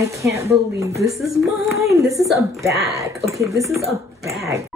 I can't believe this is mine. This is a bag. Okay, this is a bag.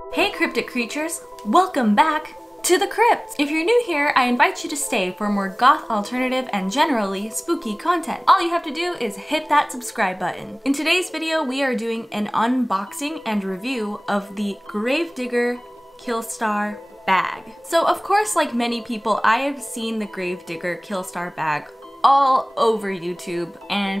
Hey cryptic creatures, welcome back to the crypt! If you're new here, I invite you to stay for more goth alternative and generally spooky content. All you have to do is hit that subscribe button. In today's video, we are doing an unboxing and review of the Gravedigger Killstar bag. So of course, like many people, I have seen the Gravedigger Killstar bag all over YouTube and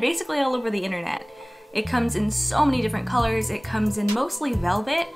basically all over the internet. It comes in so many different colors. It comes in mostly velvet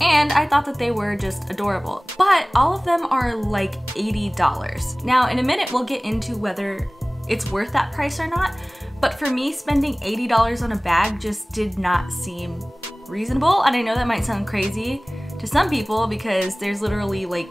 and I thought that they were just adorable. But all of them are like $80. Now in a minute we'll get into whether it's worth that price or not, but for me spending $80 on a bag just did not seem reasonable and I know that might sound crazy to some people because there's literally like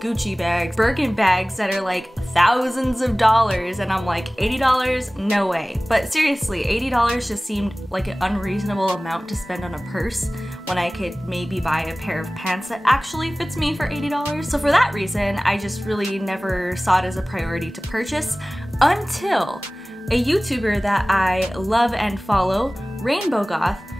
Gucci bags, Birkin bags that are like thousands of dollars and I'm like $80? No way. But seriously, $80 just seemed like an unreasonable amount to spend on a purse when I could maybe buy a pair of pants that actually fits me for $80. So for that reason, I just really never saw it as a priority to purchase until a YouTuber that I love and follow, Rainbow Goth,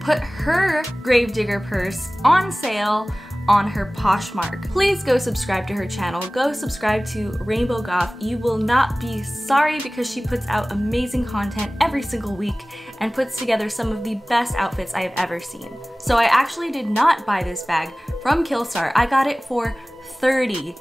put her Gravedigger purse on sale on her Poshmark. Please go subscribe to her channel. Go subscribe to Rainbow Goth. You will not be sorry because she puts out amazing content every single week and puts together some of the best outfits I have ever seen. So I actually did not buy this bag from Killstar. I got it for $30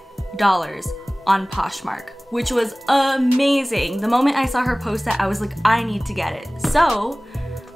on Poshmark, which was amazing. The moment I saw her post that, I was like, I need to get it. So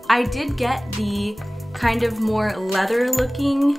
I did get the kind of more leather looking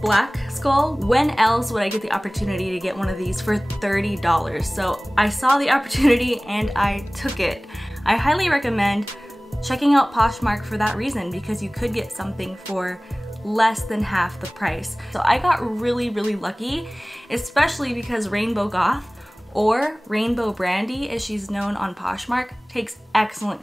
black skull. When else would I get the opportunity to get one of these for $30? So I saw the opportunity and I took it. I highly recommend checking out Poshmark for that reason because you could get something for less than half the price. So I got really, really lucky, especially because Rainbow Goth or Rainbow Brandee, as she's known on Poshmark, takes excellent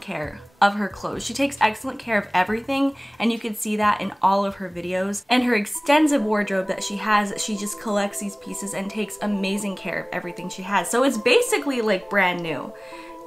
care of her clothes. She takes excellent care of everything and you can see that in all of her videos. And her extensive wardrobe that she has, she just collects these pieces and takes amazing care of everything she has. So it's basically like brand new.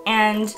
And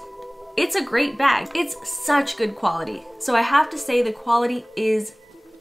it's a great bag. It's such good quality. So I have to say the quality is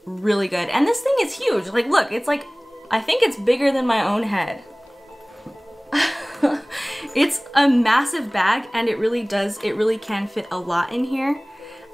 really good. And this thing is huge. Like look, it's like, I think it's bigger than my own head. it's a massive bag and it really does, it really can fit a lot in here.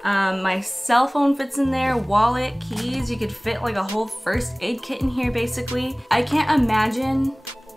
Um, my cell phone fits in there, wallet, keys, you could fit like a whole first aid kit in here basically. I can't imagine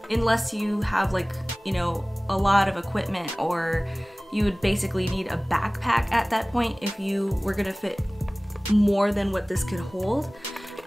unless you have like, you know, a lot of equipment or you would basically need a backpack at that point if you were gonna fit more than what this could hold.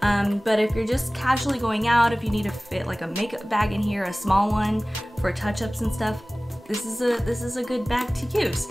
Um, but if you're just casually going out, if you need to fit like a makeup bag in here, a small one for touch-ups and stuff, this is a this is a good bag to use.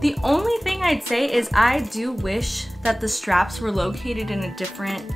The only thing I'd say is I do wish that the straps were located in a different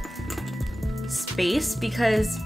space because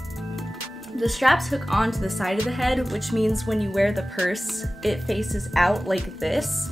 the straps hook onto the side of the head, which means when you wear the purse, it faces out like this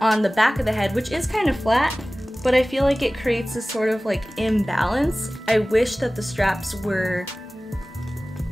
on the back of the head, which is kind of flat, but I feel like it creates this sort of like imbalance. I wish that the straps were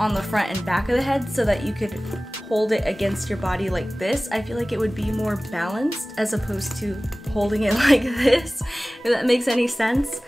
on the front and back of the head so that you could hold it against your body like this. I feel like it would be more balanced as opposed to holding it like this, if that makes any sense.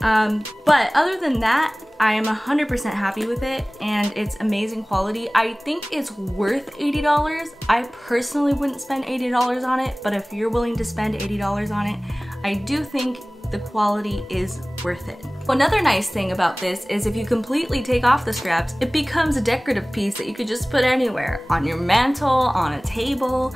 Um, but other than that, I am 100% happy with it and it's amazing quality. I think it's worth $80. I personally wouldn't spend $80 on it, but if you're willing to spend $80 on it, I do think the quality is worth it. Another nice thing about this is if you completely take off the straps, it becomes a decorative piece that you could just put anywhere. On your mantle, on a table,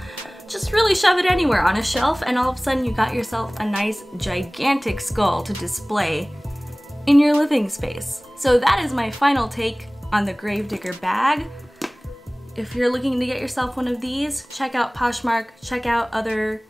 just really shove it anywhere on a shelf and all of a sudden you got yourself a nice gigantic skull to display in your living space. So that is my final take on the Gravedigger bag. If you're looking to get yourself one of these, check out Poshmark, check out other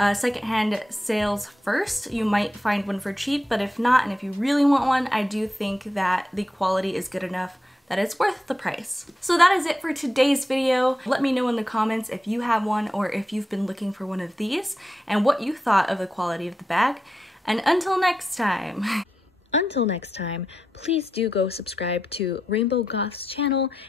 uh, secondhand sales first. You might find one for cheap, but if not, and if you really want one, I do think that the quality is good enough that it's worth the price. So that is it for today's video. Let me know in the comments if you have one or if you've been looking for one of these and what you thought of the quality of the bag. And until next time. Until next time, please do go subscribe to Rainbow Goth's channel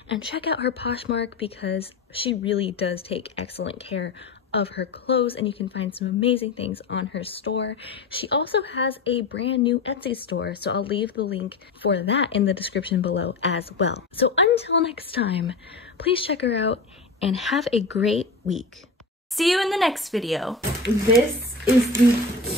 and check out her Poshmark because she really does take excellent care of her clothes and you can find some amazing things on her store. She also has a brand new Etsy store, so I'll leave the link for that in the description below as well. So until next time, please check her out and have a great week. See you in the next video. This is the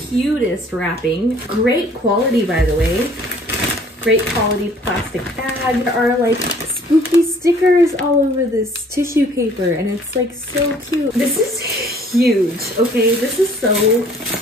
cutest wrapping. Great quality, by the way. Great quality plastic bag. There are like spooky stickers all over this tissue paper and it's like so cute. This is huge, okay? This is so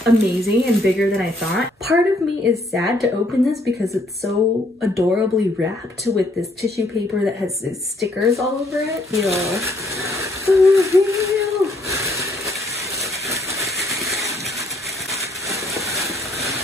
amazing and bigger than I thought. Part of me is sad to open this because it's so adorably wrapped with this tissue paper that has stickers all over it. Real.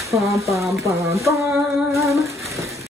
Bum, bum, bum, bum.